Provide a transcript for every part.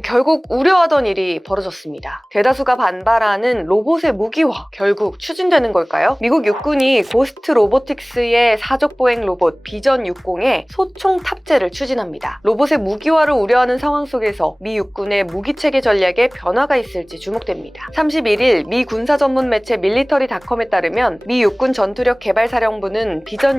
결국 우려하던 일이 벌어졌습니다. 대다수가 반발하는 로봇의 무기화 결국 추진되는 걸까요? 미국 육군이 고스트 로보틱스의 사족 보행 로봇 비전 60의 소총 탑재를 추진합니다. 로봇의 무기화를 우려하는 상황 속에서 미 육군의 무기 체계 전략에 변화가 있을지 주목됩니다. 31일 미 군사 전문 매체 밀리터리닷컴에 따르면 미 육군 전투력 개발 사령부는 비전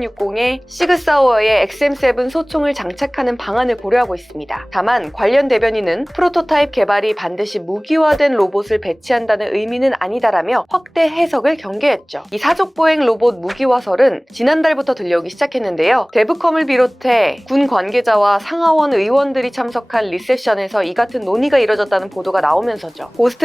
60에 시그사워의 XM7 소총을 장착하는 방안을 고려하고 있습니다. 다만 관련 대변인은 프로토타입 개발이 반드시 무기화된 로봇을 배치한다는 의미는 아니다라며 확대 해석을 경계했죠. 이 사족 보행 로봇 무기화설은 지난달부터 들려오기 시작했는데요. 데브컴을 비롯해 군 관계자와 상하원 의원들이 참석한 리셉션에서 이 같은 논의가 이뤄졌다는 보도가 나오면서죠. 고스트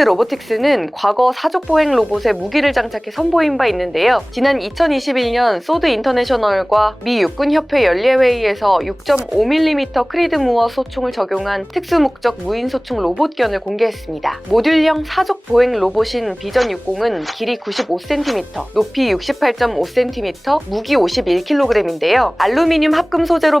로보틱스는 과거 사족 보행 로봇에 무기를 장착해 선보인 바 있는데요. 지난 2021년 소드 인터내셔널과 미 육군협회 연례회의에서 6.5mm 크리드 무어 소총을 적용한 특수목적 무인 소총 로봇견을 공개했습니다. 모듈형 사족 보행 로봇인 비전 60은 길이 95cm, 높이 68.5cm, 무기 51kg인데요. 알루미늄 합금 소재로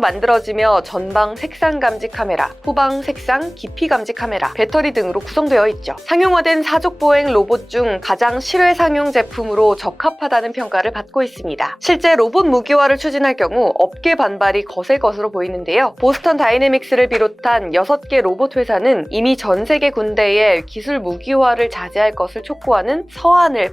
만들어지며 전방 색상 감지 카메라, 후방 색상 깊이 감지 카메라, 배터리 등으로 구성되어 있죠. 상용화된 사족 보행 로봇 중 가장 실외 상용 제품으로 적합하다는 평가를 받고 있습니다. 실제 로봇 무기화를 추진할 경우 업계 반발이 거셀 것으로 보이는데요. 보스턴 다이내믹스를 비롯한 6개 로봇 회사는 이미 전 세계 군대에 기술 무기화를 자제할 것을 촉구하는 서한을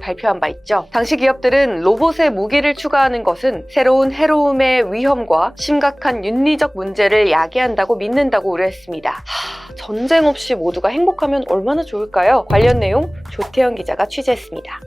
발표한 바 있죠. 당시 기업들은 로봇에 무기를 추가하는 것은 새로운 해로움의 위험과 심각한 윤리적 문제를 야기한다고 믿는다고 우려했습니다. 하, 전쟁 없이 모두가 행복하면 얼마나 좋을까요? 관련 내용 조태현 기자가 취재했습니다.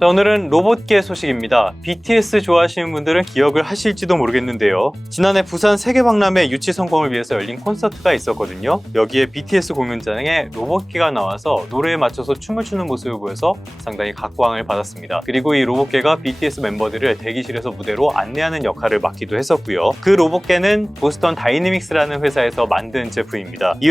자, 오늘은 로봇계 소식입니다. BTS 좋아하시는 분들은 기억을 하실지도 모르겠는데요. 지난해 부산 세계박람회 유치 성공을 위해서 열린 콘서트가 있었거든요. 여기에 BTS 공연장에 로봇계가 나와서 노래에 맞춰서 춤을 추는 모습을 보여서 상당히 각광을 받았습니다. 그리고 이 로봇계가 BTS 멤버들을 대기실에서 무대로 안내하는 역할을 맡기도 했었고요. 그 로봇계는 보스턴 다이내믹스라는 회사에서 만든 제품입니다. 이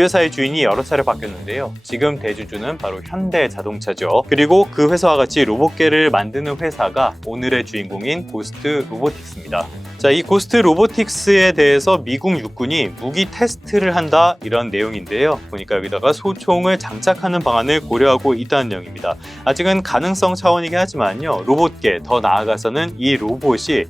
회사의 주인이 여러 차례 바뀌었는데요. 지금 대주주는 바로 현대 자동차죠. 그리고 그 회사와 같이 로봇계를 만드는 회사가 오늘의 주인공인 고스트 로보틱스입니다. 자, 이 고스트 로보틱스에 대해서 미국 육군이 무기 테스트를 한다 이런 내용인데요. 보니까 여기다가 소총을 장착하는 방안을 고려하고 있다는 내용입니다. 아직은 가능성 차원이긴 하지만요. 로봇계 더 나아가서는 이 로봇이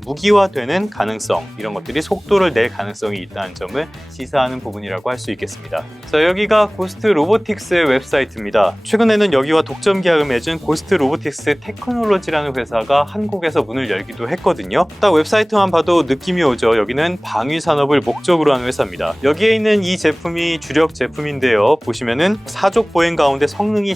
무기화되는 가능성 이런 것들이 속도를 낼 가능성이 있다는 점을 시사하는 부분이라고 할 수 있겠습니다. 자, 여기가 고스트 로보틱스의 웹사이트입니다. 최근에는 여기와 독점 계약을 맺은 고스트 로보틱스 테크놀로지라는 회사가 한국에서 문을 열기도 했거든요. 딱 웹사이트만 봐도 느낌이 오죠. 여기는 방위 산업을 목적으로 하는 회사입니다. 여기에 있는 이 제품이 주력 제품인데요. 보시면은 사족 보행 가운데 성능이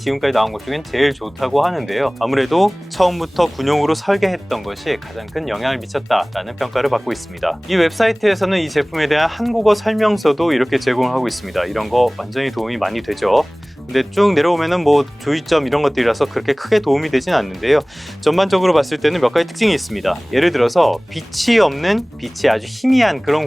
지금까지 나온 것 중엔 제일 좋다고 하는데요. 아무래도 처음부터 군용으로 설계했던 것이 가장 큰 영향을 미쳤다라는 평가를 받고 있습니다. 이 웹사이트에서는 이 제품에 대한 한국어 설명서도 이렇게 제공을 하고 있습니다. 이런 거 완전히 도움이 많이 되죠. 근데 쭉 내려오면은 뭐 조이점 이런 것들이라서 그렇게 크게 도움이 되진 않는데요. 전반적으로 봤을 때는 몇 가지 특징이 있습니다. 예를 들어서 빛이 없는 빛이 아주 희미한 그런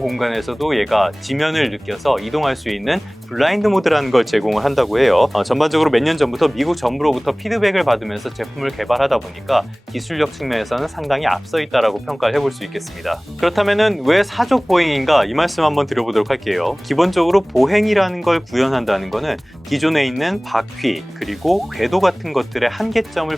공간에서도 얘가 지면을 느껴서 이동할 수 있는 블라인드 모드라는 걸 제공을 한다고 해요. 어, 전반적으로 몇 년 전부터 미국 정부로부터 피드백을 받으면서 제품을 개발하다 보니까 기술력 측면에서는 상당히 앞서 있다라고 평가를 해볼 수 있겠습니다. 그렇다면은 왜 사족 보행인가 이 말씀 한번 드려보도록 할게요. 기본적으로 보행이라는 걸 구현한다는 거는 기존에 있는 바퀴 그리고 궤도 같은 것들의 한계점을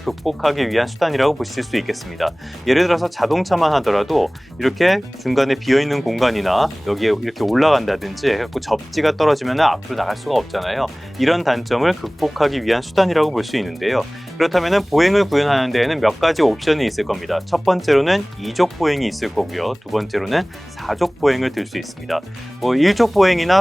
극복하기 위한 수단이라고 보실 수 있겠습니다. 예를 들어서 자동차만 하더라도 이렇게 중간에 비어 있는 공간이나 여기에 이렇게 올라간다든지 해갖고 접지가 떨어지면 앞으로 나갈 수가 없잖아요. 이런 단점을 극복하기 위한 수단이라고 볼 수 있는데요. 그렇다면 보행을 구현하는 데에는 몇 가지 옵션이 있을 겁니다. 첫 번째로는 이족 보행이 있을 거고요. 두 번째로는 사족 보행을 들 수 있습니다. 뭐 1족 보행이나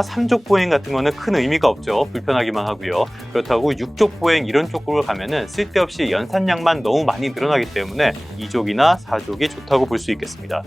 3족 보행 같은 거는 큰 의미가 없죠. 불편하기만 하고요. 그렇다고 6족 보행 이런 쪽으로 가면은 쓸데없이 연산량만 너무 많이 늘어나기 때문에 2족이나 4족이 좋다고 볼 수 있겠습니다.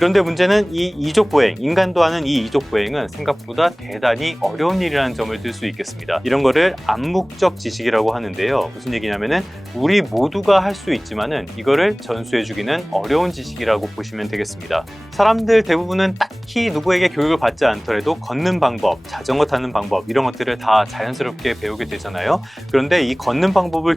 그런데 문제는 이 이족 보행, 인간도 하는 이 이족 보행은 생각보다 대단히 어려운 일이라는 점을 들 수 있겠습니다. 이런 거를 암묵적 지식이라고 하는데요. 무슨 얘기냐면은 우리 모두가 할 수 있지만은 이거를 전수해 주기는 어려운 지식이라고 보시면 되겠습니다. 사람들 대부분은 딱히 딱히 누구에게 교육을 받지 않더라도 걷는 방법, 자전거 타는 방법 이런 것들을 다 자연스럽게 배우게 되잖아요. 그런데 이 걷는 방법을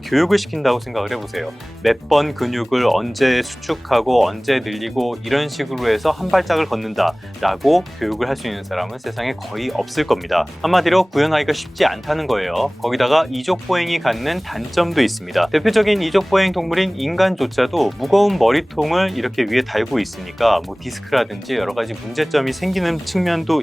교육을 시킨다고 생각을 해보세요. 몇 번 근육을 언제 수축하고 언제 늘리고 이런 식으로 해서 한 발짝을 걷는다라고 교육을 할 수 있는 사람은 세상에 거의 없을 겁니다. 한마디로 구현하기가 쉽지 않다는 거예요. 거기다가 이족보행이 갖는 단점도 있습니다. 대표적인 이족보행 동물인 인간조차도 무거운 머리통을 이렇게 위에 달고 있으니까 뭐 디스크라든지 여러 가지 문제점이 생기는 측면도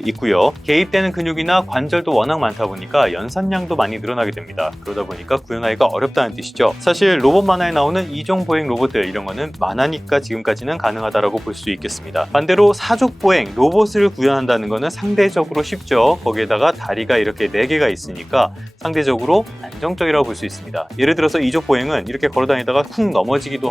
있고요. 개입되는 근육이나 관절도 워낙 많다 보니까 연산량도 많이 늘어나게 됩니다. 그러다 보니까 구현하기가 어렵다는 뜻이죠. 사실 로봇 만화에 나오는 이종 보행 로봇들 이런 거는 만화니까 지금까지는 가능하다라고 볼 수 있겠습니다. 반대로 사족 보행 로봇을 구현한다는 거는 상대적으로 쉽죠. 거기에다가 다리가 이렇게 네 개가 있으니까 상대적으로 안정적이라고 볼 수 있습니다. 예를 들어서 이족 보행은 이렇게 걸어 다니다가 쿵 넘어지기도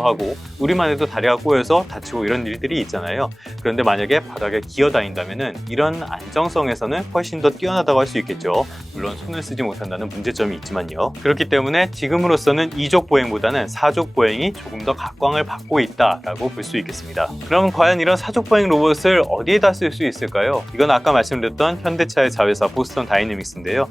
하고 우리만 해도 다리가 꼬여서 다치고 이런 일들이 있잖아요. 그런데 만약에 바닥에 기어 다 닌다면은 이런 안정성에서는 훨씬 더 뛰어나다고 할 수 있겠죠. 물론 손을 쓰지 못한다는 문제점이 있지만요. 그렇기 때문에 지금으로서는 이족 보행보다는 사족 보행이 조금 더 각광을 받고 있다라고 볼 수 있겠습니다. 그럼 과연 이런 사족 보행 로봇을 어디에다 쓸 수 있을까요? 이건 아까 말씀드렸던 현대차의 자회사 보스턴 다이내믹스인데요.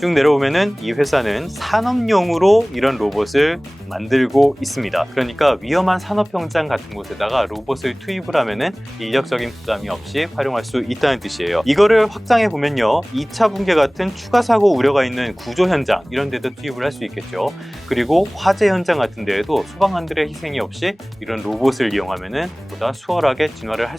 쭉 내려오면은 이 회사는 산업용으로 이런 로봇을 만들고 있습니다. 그러니까 위험한 산업 현장 같은 곳에다가 로봇을 투입을 하면은 인력적인 부담이 없이 활용할 수 있다는 뜻이에요. 이거를 확장해 보면요. 2차 붕괴 같은 추가 사고 우려가 있는 구조 현장 이런 데도 투입을 할 수 있겠죠. 그리고 화재 현장 같은 데에도 소방관들의 희생이 없이 이런 로봇을 이용하면은 보다 수월하게 진화를 할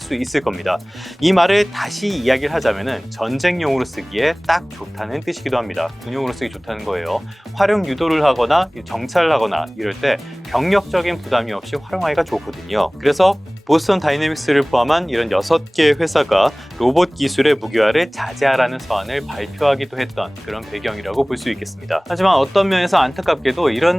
수 있을 겁니다. 이 말을 다시 이야기를 하자면은 전쟁용으로 쓰기에 딱 좋다는 뜻이기도 합니다. 군용으로 쓰기 좋다는 거예요. 활용 유도를 하거나 정찰을 하거나 이럴 때 병력적인 부담이 없이 활용하기가 좋거든요. 그래서 보스턴 다이내믹스를 포함한 이런 6개의 회사가 로봇 기술의 무기화를 자제하라는 서한을 발표하기도 했던 그런 배경이라고 볼 수 있겠습니다. 하지만 어떤 면에서 안타깝게도 이런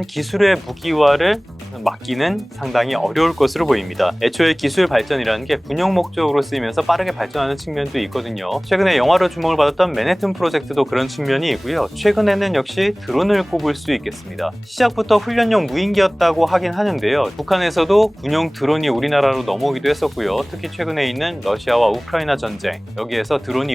기술의 무기화를 막기는 상당히 어려울 것으로 보입니다. 애초에 기술 발전이라는 게 군용 목적으로 쓰이면서 빠르게 발전하는 측면도 있거든요. 최근에 영화로 주목을 받았던 맨해튼 프로젝트도 그런 측면이 있고요. 최근에는 역시 드론을 꼽을 수 있겠습니다. 시작부터 훈련용 무인기였다고 하긴 하는데요. 북한에서도 군용 드론이 우리나라로 넘 어오기도 했었고요. 특히 최근에 있는 러시아와 우크라이나 전쟁 여기에서 드론이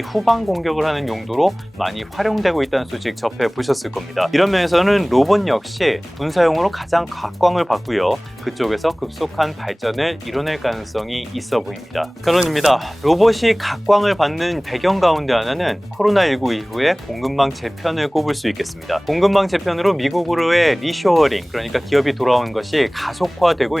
후방 공격을 하는 용도로 많이 활용되고 있다는 소식 접해 보셨을 겁니다. 이런 면에서는 로봇 역시 군사용으로 가장 각광을 받고요. 그쪽에서 급속한 발전을 이뤄낼 가능성이 있어 보입니다. 결론입니다. 로봇이 각광을 받는 배경 가운데 하나는 코로나19 이후에 공급망 재편을 꼽을 수 있겠습니다. 공급망 재편으로 미국으로의 리쇼어링, 그러니까 기업이 돌아오는 것이 가속화되고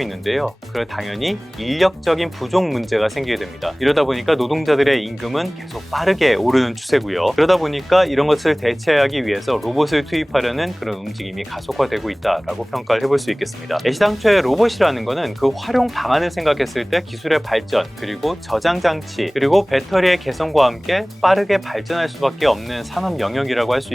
있는데요. 그걸 당연히 인력 적인 부족 문제가 생기게 됩니다. 이러다 보니까 노동자들의 임금은 계속 빠르게 오르는 추세고요. 그러다 보니까 이런 것을 대체하기 위해서 로봇을 투입하려는 그런 움직임이 가속화되고 있다라고 평가를 해볼 수 있겠습니다. 애시당초에 로봇이라는 거는 그 활용 방안을 생각했을 때 기술의 발전, 그리고 저장 장치, 그리고 배터리의 개선과 함께 빠르게 발전할 수밖에 없는 산업 영역이라고 할 수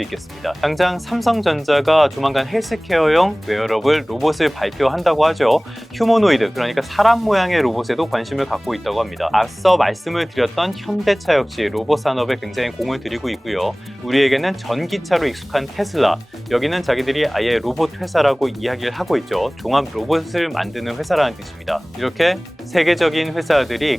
있겠습니다. 당장 삼성전자가 조만간 헬스케어용 웨어러블 로봇을 발표한다고 하죠. 휴머노이드, 그러니까 사람 모양의 로봇 에도 관심을 갖고 있다고 합니다. 앞서 말씀을 드렸던 현대차 역시 로봇 산업에 굉장히 공을 들이고 있고요. 우리에게는 전기차로 익숙한 테슬라, 여기는 자기들이 아예 로봇 회사라고 이야기를 하고 있죠. 종합 로봇을 만드는 회사라는 뜻입니다. 이렇게 세계적인 회사들이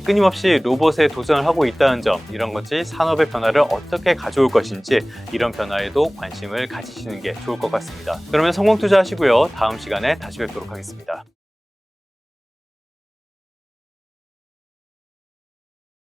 끊임없이 로봇에 도전을 하고 있다는 점, 이런 것이 산업의 변화를 어떻게 가져올 것인지 이런 변화에도 관심을 가지시는 게 좋을 것 같습니다. 그러면 성공 투자하시고요. 다음 시간에 다시 뵙도록 하겠습니다.